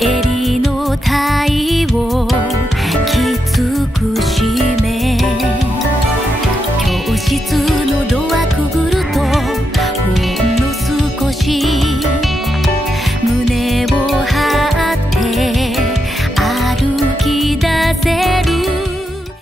襟の体をきつくし